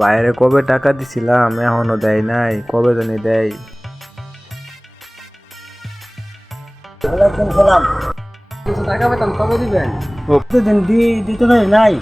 বাইরে কবে টাকা দিছিলাম এখনও দেয় নাই কবে জানি দেয়। ওয়ালাইকুম সালাম কিছু টাকা পেতাম কবে দিবেন? প্রতিদিন দিতে পারি নাই।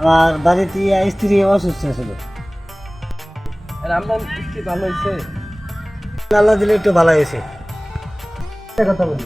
আমার বাড়িতে স্ত্রী অসুস্থ ছিল আর স্ত্রী ভালো হয়েছে? আল্লাহ দিলে একটু ভালো হয়েছে। কথা বলি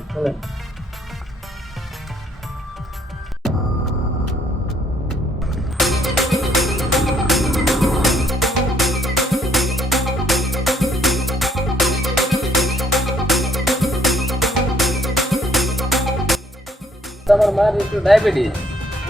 আমার মার একটু ডায়াবেটিস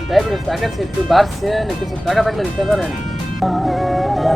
ডায়াবেটিস টাকা একটু বাড়ছে কিছু টাকা থাকলে দিতে পারেন?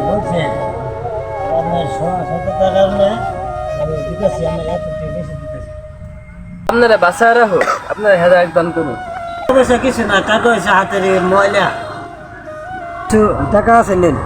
বলছে আপনার সততার কারণে আমি দিতেছি আমার এত বেশি দিতেছি। আপনারা বাসায় রাখো আপনারা হেদায়ত দান করুন। কিছু না টাকা হয়েছে হাতের ময়লা। টাকা আছে নেন।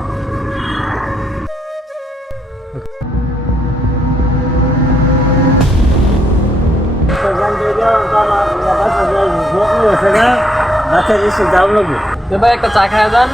বাচ্চা বেশি দাম লাগবে তো ভাই একটা চা খাওয়া যান।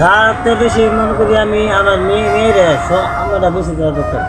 তার বেশি মনে করি আমি আমার মেয়ে মেয়েরে আমরা বেশি দেওয়া দরকার।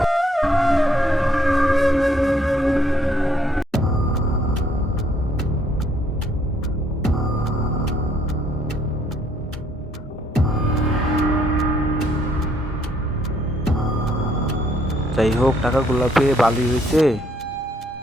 যাই হোক টাকাগুলো পেয়ে ভালোই হয়েছে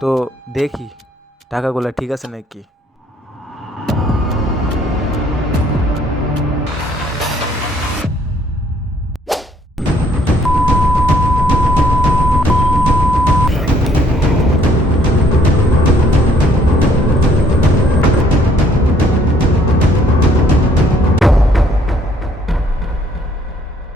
তো দেখি টাকাগুলো ঠিক আছে নাকি?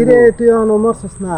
কিরে তুই অন মরছস না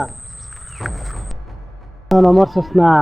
অন মরছস না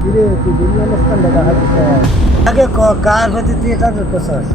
কিরে তুই দুনিয়া অনুষ্ঠান দেখা হচ্ছে আগে ক কার প্রতি তুই এটা করছস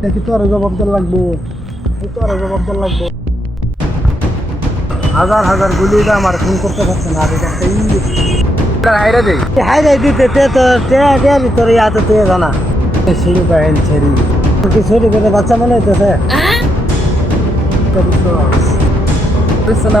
দেখি তোর জবাব দেওয়া লাগবো তোর জবাব দেওয়া লাগবো হাজার হাজার গুলি আমার ফোন করতে পারছে না আগে একটা ই হাইরা দেই। হাই রে দিতে তে তো তে আমি তোর ইয়াতে তুই জানা। শুরু করেন ছেড়ি কি শুরু করে বাচ্চা মনে হইতেছে?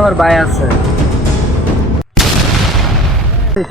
আমার ভাই আছে।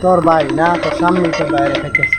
তোর ভাই না তোর সামনে তোর বাইরে থেকেছে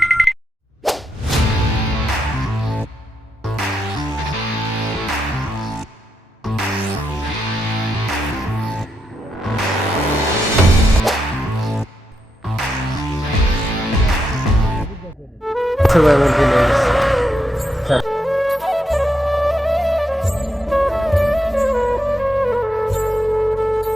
সবাই আমার দিলে